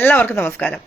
എല്ലാവർക്കും നമസ്കാരം.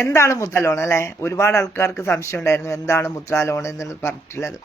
എന്താണ് മുദ്ര ലോൺ അല്ലേ? ഒരുപാട് ആൾക്കാർക്ക് സംശയം ഉണ്ടായിരുന്നു എന്താണ് മുദ്ര ലോൺ എന്നുള്ളത് പറഞ്ഞിട്ടുള്ളത്.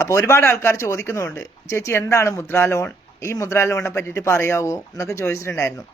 അപ്പോൾ ഒരുപാട് ആൾക്കാർ ചോദിക്കുന്നുണ്ട് ചേച്ചി എന്താണ് മുദ്ര ലോൺ ഈ മുദ്ര ലോണിനെ പറ്റിയിട്ട് പറയാവോ? എന്നൊക്കെ ചോദിച്ചിട്ടുണ്ടായിരുന്നു.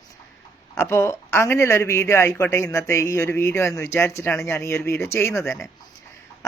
അപ്പോൾ അങ്ങനെയുള്ള ഒരു വീഡിയോ ആയിക്കോട്ടെ ഇന്നത്തെ ഈ ഒരു വീഡിയോ എന്ന് വിചാരിച്ചിട്ടാണ് ഞാൻ ഈ ഒരു വീഡിയോ ചെയ്യുന്നത് തന്നെ.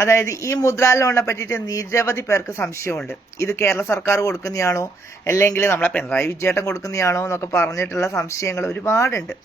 അതായത് ഈ മുദ്ര ലോണിനെ പറ്റിയിട്ട് നിരവധി പേർക്ക് സംശയമുണ്ട്. ഇത് കേരള സർക്കാർ കൊടുക്കുന്നതാണോ? അല്ലെങ്കിൽ നമ്മളെ പിണറായി വിജയേട്ടൻ കൊടുക്കുന്നതാണോ എന്നൊക്കെ പറഞ്ഞിട്ടുള്ള സംശയങ്ങൾ ഒരുപാടുണ്ട്.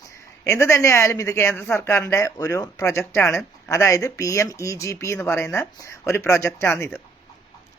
എന്ത് തന്നെയായാലും ഇത് കേന്ദ്ര സർക്കാരിന്റെ ഒരു പ്രൊജക്റ്റാണ് അതായത് P M E G P എന്ന് പറയുന്ന ഒരു പ്രൊജക്റ്റാണ് ഇത്.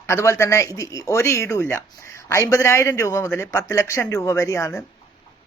അതുപോലെ തന്നെ ഇത് ഒരു ഈടുമില്ല. അമ്പതിനായിരം രൂപ മുതൽ പത്ത് ലക്ഷം രൂപ വരെയാണ്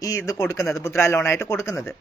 ഈ ഇത് കൊടുക്കുന്നത് മുദ്രാ ലോണായിട്ട് കൊടുക്കുന്നത്.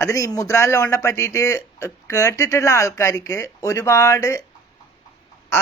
അതിന് ഈ മുദ്രാ ലോണിനെ പറ്റിയിട്ട് കേട്ടിട്ടുള്ള ആൾക്കാർക്ക് ഒരുപാട്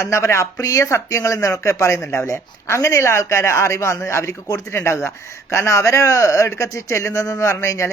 എന്താ പറയുക അപ്രിയ സത്യങ്ങൾ എന്നൊക്കെ പറയുന്നുണ്ടാവില്ലേ? അങ്ങനെയുള്ള ആൾക്കാരെ അറിവാന്ന് അവർക്ക് കൊടുത്തിട്ടുണ്ടാവുക. കാരണം അവരെ എടുക്കച്ച് ചെല്ലുന്നതെന്ന് പറഞ്ഞു കഴിഞ്ഞാൽ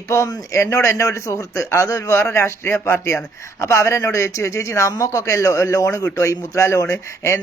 ഇപ്പം എന്നോട് എന്റെ ഒരു സുഹൃത്ത് അതൊരു വേറെ രാഷ്ട്രീയ പാർട്ടിയാണ്. അപ്പോൾ അവരെന്നോട് ചോദിച്ചു ചേച്ചി നമുക്കൊക്കെ ലോൺ കിട്ടുമോ ഈ മുദ്ര ലോണ്?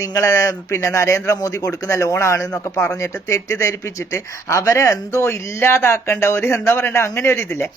നിങ്ങളെ പിന്നെ നരേന്ദ്രമോദി കൊടുക്കുന്ന ലോണാണ് എന്നൊക്കെ പറഞ്ഞിട്ട് തെറ്റിദ്ധരിപ്പിച്ചിട്ട് അവരെ എന്തോ ഇല്ലാതാക്കേണ്ട ഒരു എന്താ പറയണ്ട അങ്ങനെ ഒരു ഇതില്ലേ?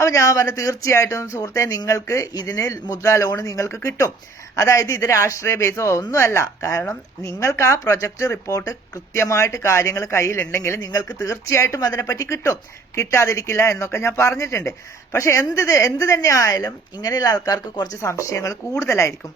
അപ്പോൾ ഞാൻ പറഞ്ഞു തീർച്ചയായിട്ടും സുഹൃത്തെ നിങ്ങൾക്ക് ഇതിന് മുദ്ര ലോൺ നിങ്ങൾക്ക് കിട്ടും. അതായത് ഇത് രാഷ്ട്രീയ ബേസോ ഒന്നുമല്ല. കാരണം നിങ്ങൾക്ക് ആ പ്രൊജക്ട് റിപ്പോർട്ട് കൃത്യമായിട്ട് കാര്യങ്ങൾ കയ്യിലുണ്ടെങ്കിൽ നിങ്ങൾക്ക് തീർച്ചയായിട്ടും അതിനെപ്പറ്റി കിട്ടും. കിട്ടാതിരിക്കില്ല എന്നൊക്കെ ഞാൻ പറഞ്ഞിട്ടുണ്ട്. പക്ഷെ എന്ത് എന്ത് തന്നെ ആയാലും ഇങ്ങനെയുള്ള ആൾക്കാർക്ക് കുറച്ച് സംശയങ്ങൾ കൂടുതലായിരിക്കും.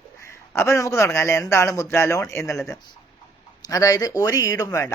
അപ്പോൾ നമുക്ക് തുടങ്ങാം അല്ലേ? എന്താണ് മുദ്ര ലോൺ എന്നുള്ളത്? അതായത് ഒരു ഈടും വേണ്ട.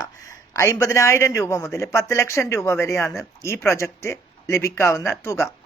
അമ്പതിനായിരം രൂപ മുതൽ പത്ത് ലക്ഷം രൂപ വരെയാണ് ഈ പ്രൊജക്റ്റ് ലഭിക്കാവുന്ന തുക.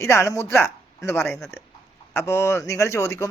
ഇതാണ് മുദ്ര എന്ന് പറയുന്നത്. അപ്പോൾ നിങ്ങൾ ചോദിക്കും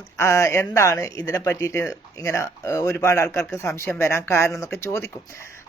എന്താണ് ഇതിനെ പറ്റിയിട്ട് ഇങ്ങനെ ഒരുപാട് ആൾക്കാർക്ക് സംശയം വരാൻ കാരണം എന്നൊക്കെ ചോദിക്കും.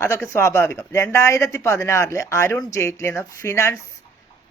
അതൊക്കെ സ്വാഭാവികം. രണ്ടായിരത്തി പതിനാറിൽ അരുൺ ജെയ്റ്റ്ലി എന്ന ഫിനാൻസ്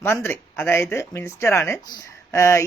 മന്ത്രി അതായത് മിനിസ്റ്ററാണ്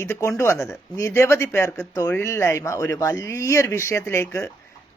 ഇത് കൊണ്ടുവന്നത്. നിരവധി പേർക്ക് തൊഴിലില്ലായ്മ ഒരു വലിയൊരു വിഷയത്തിലേക്ക്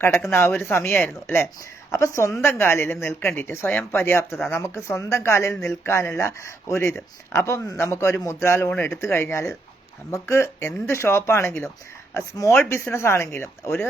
കടക്കുന്ന ആ ഒരു സമയമായിരുന്നു അല്ലെ? അപ്പൊ സ്വന്തം കാലിൽ നിൽക്കണ്ടിട്ട് സ്വയം പര്യാപ്തത നമുക്ക് സ്വന്തം കാലിൽ നിൽക്കാനുള്ള ഒരിത്. അപ്പം നമുക്കൊരു മുദ്രാ ലോൺ എടുത്തു കഴിഞ്ഞാൽ നമുക്ക് എന്ത് ഷോപ്പാണെങ്കിലും സ്മോൾ ബിസിനസ് ആണെങ്കിലും ഒരു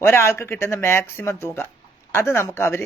ഒരാൾക്ക് കിട്ടുന്ന മാക്സിമം തുക അത് നമുക്ക് അവർ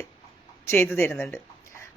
ചെയ്തു തരുന്നുണ്ട്.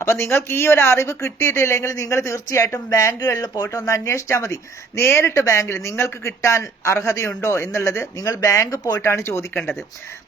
അപ്പം നിങ്ങൾക്ക് ഈ ഒരു അറിവ് കിട്ടിയിട്ടില്ലെങ്കിൽ നിങ്ങൾ തീർച്ചയായിട്ടും ബാങ്കുകളിൽ പോയിട്ട് ഒന്ന് അന്വേഷിച്ചാൽ മതി. നേരിട്ട് ബാങ്കിൽ നിങ്ങൾക്ക് കിട്ടാൻ അർഹതയുണ്ടോ എന്നുള്ളത് നിങ്ങൾ ബാങ്ക് പോയിട്ടാണ് ചോദിക്കേണ്ടത്.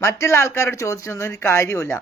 മറ്റുള്ള ആൾക്കാരോട് ചോദിച്ചൊന്നും ഒരു കാര്യമില്ല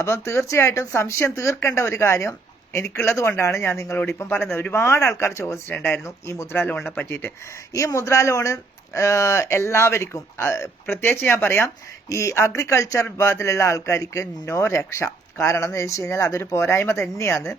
അപ്പം തീർച്ചയായിട്ടും സംശയം തീർക്കേണ്ട ഒരു കാര്യം എനിക്കുള്ളത് കൊണ്ടാണ് ഞാൻ നിങ്ങളോട് ഇപ്പം പറയുന്നത്. ഒരുപാട് ആൾക്കാർ ചോദിച്ചിട്ടുണ്ടായിരുന്നു ഈ മുദ്ര ലോണിനെ പറ്റിയിട്ട്. ഈ മുദ്ര ലോണ് എല്ലാവർക്കും പ്രത്യേകിച്ച് ഞാൻ പറയാം ഈ അഗ്രികൾച്ചർ വിഭാഗത്തിലുള്ള ആൾക്കാർക്ക് നോ രക്ഷ. കാരണം എന്ന് വെച്ച് കഴിഞ്ഞാൽ അതൊരു പോരായ്മ തന്നെയാണ്.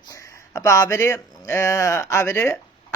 അപ്പോൾ അവർ അവർ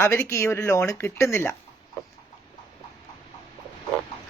അവർക്ക് ഈ ഒരു ലോണ് കിട്ടുന്നില്ല.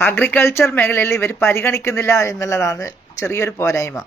അഗ്രികൾച്ചർ മേഖലയിൽ ഇവർ പരിഗണിക്കുന്നില്ല എന്നുള്ളതാണ് ചെറിയൊരു പോരായ്മ.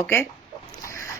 ഓക്കെ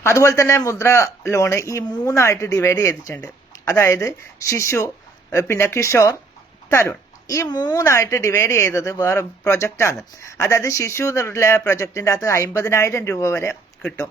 അതുപോലെ തന്നെ മുദ്ര ലോണ് ഈ മൂന്നായിട്ട് ഡിവൈഡ് ചെയ്തിട്ടുണ്ട്. അതായത് ശിശു പിന്നെ കിഷോർ തരുൺ. ഈ മൂന്നായിട്ട് ഡിവൈഡ് ചെയ്തത് വേറെ പ്രൊജക്റ്റാണ് അതായത് ശിശു എന്നുള്ള പ്രൊജക്റ്റിന്റെ അകത്ത് അമ്പതിനായിരം രൂപ വരെ കിട്ടും.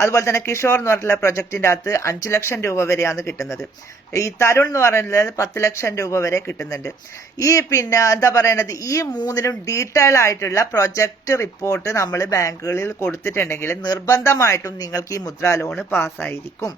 അതുപോലെ തന്നെ കിഷോർ എന്ന് പറഞ്ഞിട്ടുള്ള പ്രൊജക്റ്റിന്റെ അകത്ത് അഞ്ച് ലക്ഷം രൂപ വരെയാണ് കിട്ടുന്നത്. ഈ തരുൺ എന്ന് പറയുന്നത് പത്ത് ലക്ഷം രൂപ വരെ കിട്ടുന്നുണ്ട്. ഈ പിന്നെ എന്താ പറയുന്നത് ഈ മൂന്നിനും ഡീറ്റെയിൽ ആയിട്ടുള്ള പ്രൊജക്ട് റിപ്പോർട്ട് നമ്മൾ ബാങ്കുകളിൽ കൊടുത്തിട്ടുണ്ടെങ്കിൽ നിർബന്ധമായിട്ടും നിങ്ങൾക്ക് ഈ മുദ്രാ ലോണ് പാസ്സായിരിക്കും.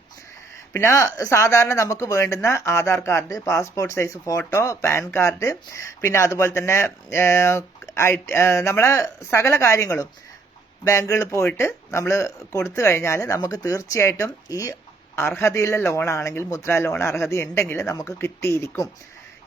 പിന്നെ സാധാരണ നമുക്ക് വേണ്ടുന്ന Aadhaar card passport size photo PAN card പിന്നെ അതുപോലെ തന്നെ നമ്മളെ സകല കാര്യങ്ങളും ബാങ്കുകളിൽ പോയിട്ട് നമ്മൾ കൊടുത്തു കഴിഞ്ഞാൽ നമുക്ക് തീർച്ചയായിട്ടും ഈ അർഹതയുള്ള ലോണാണെങ്കിൽ മുദ്ര ലോൺ അർഹത ഉണ്ടെങ്കിൽ നമുക്ക് കിട്ടിയിരിക്കും.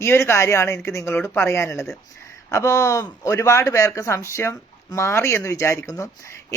ഈ ഒരു കാര്യമാണ് എനിക്ക് നിങ്ങളോട് പറയാനുള്ളത്. അപ്പോൾ ഒരുപാട് പേർക്ക് സംശയം മാറി എന്ന് വിചാരിക്കുന്നു.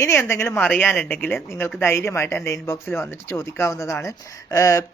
ഇനി എന്തെങ്കിലും അറിയാനുണ്ടെങ്കിൽ നിങ്ങൾക്ക് ധൈര്യമായിട്ട് എന്റെ ഇൻബോക്സിൽ വന്നിട്ട് ചോദിക്കാവുന്നതാണ്.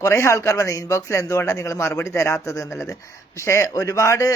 കുറേ ആൾക്കാർ വന്ന് ഇൻബോക്സിൽ എന്തുകൊണ്ടാണ് നിങ്ങൾ മറുപടി തരാത്തത് എന്നുള്ളത്. പക്ഷേ ഒരുപാട്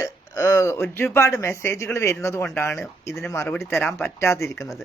ഒരുപാട് മെസ്സേജുകൾ വരുന്നത് കൊണ്ടാണ് ഇതിന് മറുപടി തരാൻ പറ്റാതിരിക്കുന്നത്.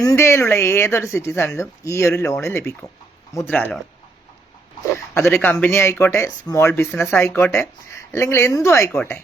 ഇന്ത്യയിലുള്ള ഏതൊരു സിറ്റിസണിലും ഈ ഒരു ലോണ് ലഭിക്കും. മുദ്ര ലോൺ അതൊരു കമ്പനി ആയിക്കോട്ടെ സ്മോൾ ബിസിനസ് ആയിക്കോട്ടെ അല്ലെങ്കിൽ എന്തു ആയിക്കോട്ടെ.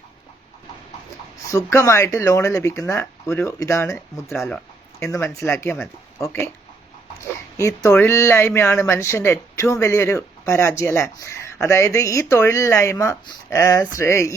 സുഖമായിട്ട് ലോൺ ലഭിക്കുന്ന ഒരു ഇതാണ് മുദ്രാ ലോൺ എന്ന് മനസ്സിലാക്കിയാൽ മതി. ഓക്കെ ഈ തൊഴിലില്ലായ്മയാണ് മനുഷ്യന്റെ ഏറ്റവും വലിയൊരു പരാജയം അല്ലെ? അതായത് ഈ തൊഴിലില്ലായ്മ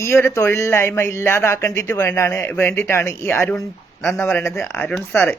ഈ ഒരു തൊഴിലില്ലായ്മ ഇല്ലാതാക്കേണ്ടിട്ട് വേണ്ടാണ് വേണ്ടിയിട്ടാണ് ഈ അരുൺ എന്ന് പറയുന്നത് അരുൺ സാറ്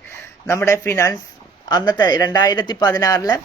നമ്മുടെ ഫിനാൻസ് അന്നത്തെ രണ്ടായിരത്തി പതിനാറിലെ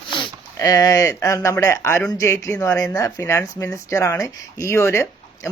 നമ്മുടെ അരുൺ ജെയ്റ്റ്ലി എന്ന് പറയുന്ന ഫിനാൻസ് മിനിസ്റ്ററാണ് ഈ ഒരു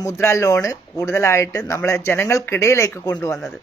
മുദ്ര ലോണ് കൂടുതലായിട്ട് നമ്മളെ ജനങ്ങൾക്കിടയിലേക്ക് കൊണ്ടുവന്നത്.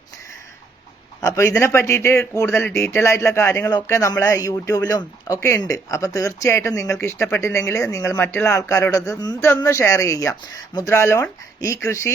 അപ്പോൾ ഇതിനെ പറ്റിയിട്ട് കൂടുതൽ ഡീറ്റെയിൽ ആയിട്ടുള്ള കാര്യങ്ങളൊക്കെ നമ്മളെ യൂട്യൂബിലും ഒക്കെ ഉണ്ട്. അപ്പം തീർച്ചയായിട്ടും നിങ്ങൾക്ക് ഇഷ്ടപ്പെട്ടില്ലെങ്കിൽ നിങ്ങൾ മറ്റുള്ള ആൾക്കാരോട് എന്തൊന്ന് ഷെയർ ചെയ്യാം മുദ്ര ലോൺ ഈ കൃഷി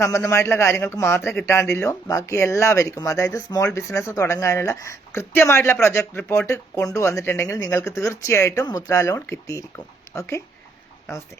സംബന്ധമായിട്ടുള്ള കാര്യങ്ങൾക്ക് മാത്രമേ കിട്ടാണ്ടില്ലോ. ബാക്കി എല്ലാവർക്കും അതായത് സ്മോൾ ബിസിനസ് തുടങ്ങാനുള്ള കൃത്യമായിട്ടുള്ള പ്രൊജക്ട് റിപ്പോർട്ട് കൊണ്ടുവന്നിട്ടുണ്ടെങ്കിൽ നിങ്ങൾക്ക് തീർച്ചയായിട്ടും മുദ്ര ലോൺ കിട്ടിയിരിക്കും. ഓക്കെ നമസ്തേ.